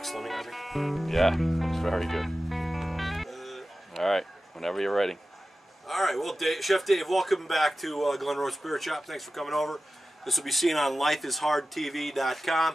black slimming on me? Yeah, looks very good. All right, whenever you're ready. All right, well, Dave, Chef Dave, welcome back to uh, GlenRo's Spirit Shop. Thanks for coming over. This will be seen on lifeishardtv.com.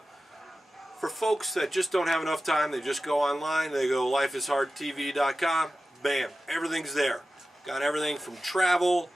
For folks that just don't have enough time, they just go online, they go lifeishardtv.com, bam, everything's there. Got everything from travel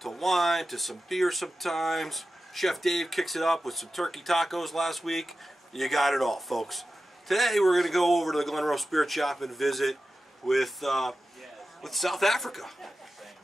to wine to some beer sometimes. Chef Dave kicks it up with some turkey tacos last week. You got it all, folks. Today we're going to go over to the GlenRo's Spirit Shop and visit with uh, with South Africa.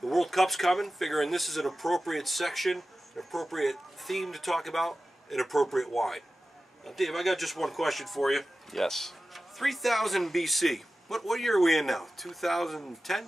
The World Cup's coming, figuring this is an appropriate section, an appropriate theme to talk about, an appropriate wine. Now, Dave, I got just one question for you. Yes. 3000 BC. What what year are we in now? 2010.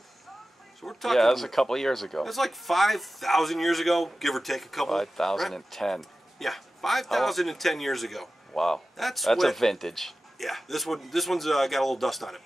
So we're talking. Yeah, that was a couple years ago. That's like 5,000 years ago, give or take a couple. right? 5,010. Yeah, 5,010 years ago. Wow. That's That's when, a vintage. Yeah, this one this one's uh, got a little dust on it.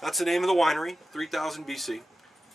That's the name of the winery, 3000 BC.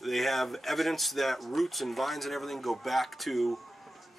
They have evidence that roots and vines and everything go back to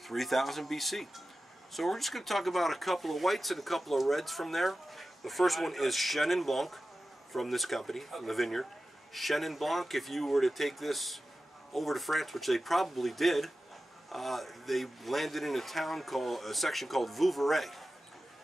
3000 BC. So we're just going to talk about a couple of whites and a couple of reds from there. The first one is Chenin Blanc from this company, from the vineyard. Chenin Blanc, if you were to take this over to France, which they probably did, uh, they landed in a town called, a section called Vouvray.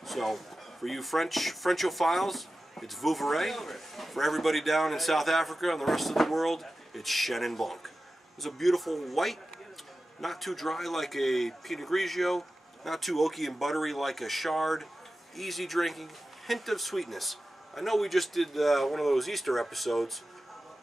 So for you French Frenchophiles, it's Vouvray. For everybody down in South Africa and the rest of the world, it's Chenin Blanc. It's a beautiful white, not too dry like a Pinot Grigio, not too oaky and buttery like a Chard. Easy drinking, hint of sweetness. I know we just did uh, one of those Easter episodes,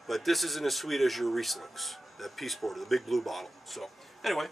but this isn't as sweet as your Rieslings, that Peace the big blue bottle. So, anyway,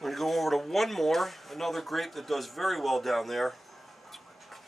we're going to go over to one more, another grape that does very well down there.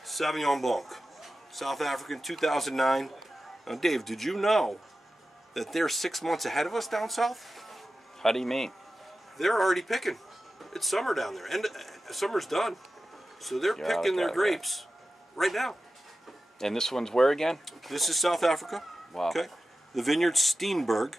Sauvignon Blanc, South African, 2009. Now, Dave, did you know that they're six months ahead of us down south? How do you mean? They're already picking. It's summer down there, and uh, summer's done. So they're picking their okay, right. grapes right now. And this one's where again? This is South Africa. Wow. Okay. The vineyard Steenberg,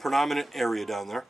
predominant area down there.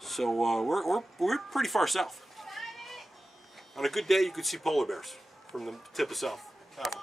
So uh, we're, we're, we're pretty far south. On a good day, you could see polar bears from the tip of South Africa.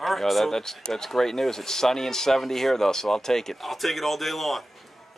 All right, Yeah, that, so that's that's great news. It's sunny and 70 here though, so I'll take it. I'll take it all day long. All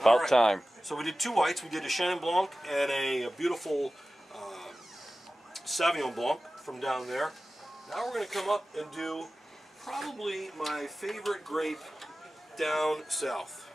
About right. time. So we did two whites. We did a Chenin Blanc and a, a beautiful uh, Sauvignon Blanc from down there. Now we're going to come up and do probably my favorite grape down south.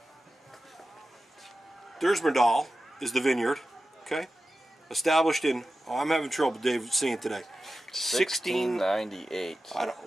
Diemersdal is the vineyard, okay? Established in, oh, I'm having trouble, Dave, seeing it today. 1698. I don't,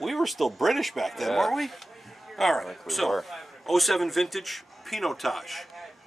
we were still British back then, Yeah. weren't we? All right, we so were. 07 vintage Pinotage.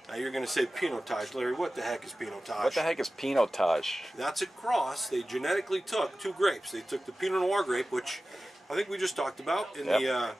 Now you're going to say Pinotage, Larry. What the heck is Pinotage? What the heck is Pinotage? That's a cross. They genetically took two grapes. They took the Pinot Noir grape, which I think we just talked about in the uh,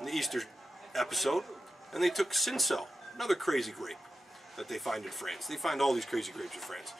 in the Easter episode, and they took Cinsault, another crazy grape that they find in France. They find all these crazy grapes in France.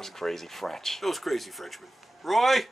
It's crazy French. Those crazy Frenchmen. Roy?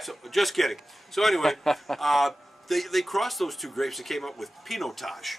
So, just kidding. So anyway, uh, they, they crossed those two grapes and came up with Pinotage.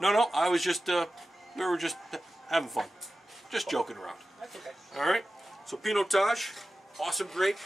No, no, I was just, uh, we were just having fun. Just joking around. Okay. All right? So Pinotage, awesome grape.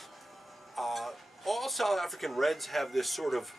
Uh, all South African reds have this sort of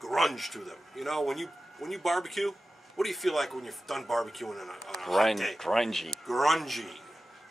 grunge to them. You know, when you when you barbecue, what do you feel like when you're done barbecuing on a, on a hot day? grungy. grungy.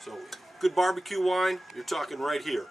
So good barbecue wine, you're talking right here.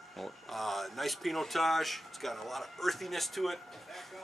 Uh, nice Pinotage. It's got a lot of earthiness to it.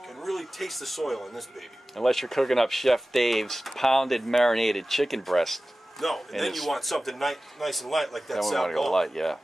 You can really taste the soil in this baby. Unless you're cooking up Chef Dave's pounded marinated chicken breast. No, and, And then you want something ni- nice and light like that Then we want to go light, yeah.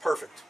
Perfect.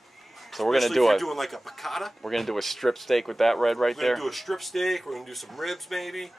So we're gonna do a you're doing like a piccata. we're gonna do a strip steak with that red right there. We're gonna do a strip steak. We're gonna do some ribs, maybe.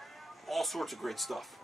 All sorts of great stuff.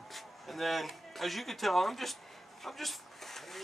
And then, as you can tell, I'm just, I'm just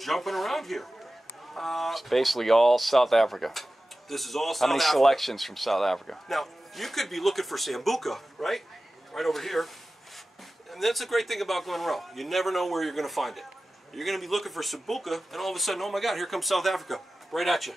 jumping around here. It's basically all South Africa. This is all South How many Africa. selections from South Africa? Now, you could be looking for Sambuca, right? Right over here. And that's the great thing about GlenRo. You never know where you're going to find it. You're going to be looking for Sambuca, and all of a sudden, oh my God, here comes South Africa. Right at you.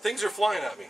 Things are flying at me.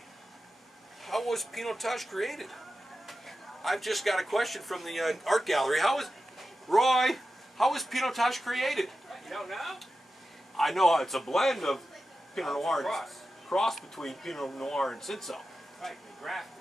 How was Pinotage created? I've just got a question from the uh, art gallery. How is, Roy, how was Pinotage created? You don't know? I know it's a blend of Pinot Noir and Cross. cross between Pinot Noir and Cinsault. Right, grafted.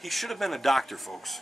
He should have been a doctor, folks.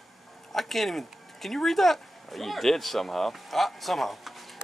I can't even. Can you read that? Oh, you did somehow. Ah, somehow.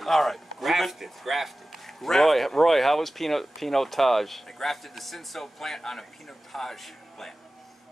All right. We've been- Grafted, grafted. Roy, Roy, how was Pinot Pinotage? I grafted the Cinsault plant on a Pinotage plant.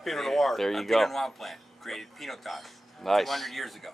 Pinot Noir. There you a go. Pinot Noir plant. Created Pinotage. Nice. 200 years ago.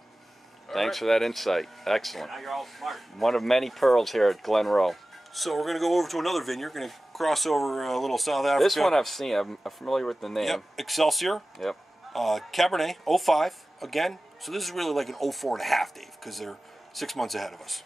Thanks for that insight. Excellent. Now you're all smart. One of many pearls here at GlenRo. So we're gonna go over to another vineyard. Going to cross over a little South Africa. This one I've seen. I'm I'm familiar with the name. Yep. Excelsior. Yep. Uh, Cabernet 05 again. So this is really like an 04 and a half, Dave, because they're six months ahead of us.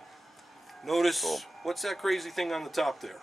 Notice Cool. what's that crazy thing on the top there?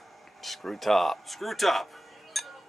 Screw top. Screw top.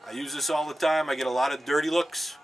I use this all the time. I get a lot of dirty looks.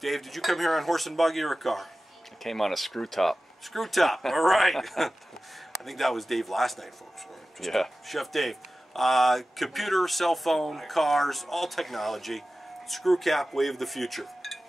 Dave, did you come here on horse and buggy or a car? I came on a screw top. Screw top. All right. I think that was Dave last night, folks. Yeah. Chef Dave. Uh, computer, cell phone, cars, all technology. Screw cap, wave of the future.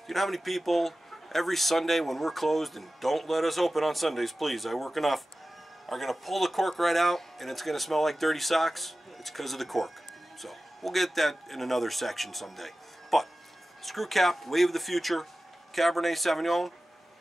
You know how many people every Sunday when we're closed and don't let us open on Sundays, please. I work enough. Are going to pull the cork right out and it's going to smell like dirty socks. It's because of the cork. So we'll get that in another section someday. But screw cap, wave of the future, Cabernet Sauvignon,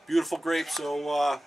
beautiful grape. So uh,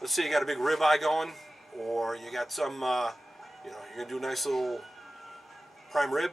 let's say you got a big ribeye going, or you got some, uh, you know, you're gonna do a nice little prime rib.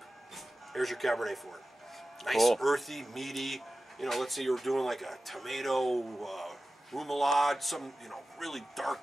Here's your Cabernet for it. Nice, Cool. earthy, meaty. You know, let's say you're doing like a tomato uh, remoulade, some you know really dark,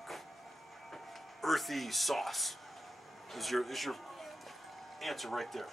earthy sauce. Is your is your answer right there?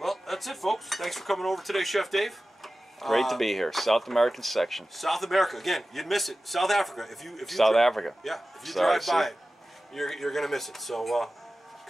Well, that's it, folks. Thanks for coming over today, Chef Dave. Great Uh, to be here. South American section. South America again. You'd miss it. South Africa. If you if you South Africa. Yeah, if you Sorry, drive by it, you're you're gonna miss it. So uh,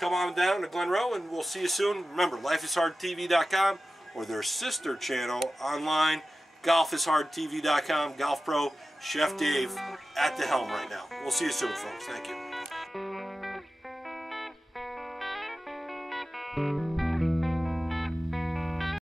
come on down to GlenRo, and we'll see you soon. Remember, lifeishardtv.com or their sister channel online, golfishardtv.com. Golf Pro Chef Dave at the helm right now. We'll see you soon, folks. Thank you.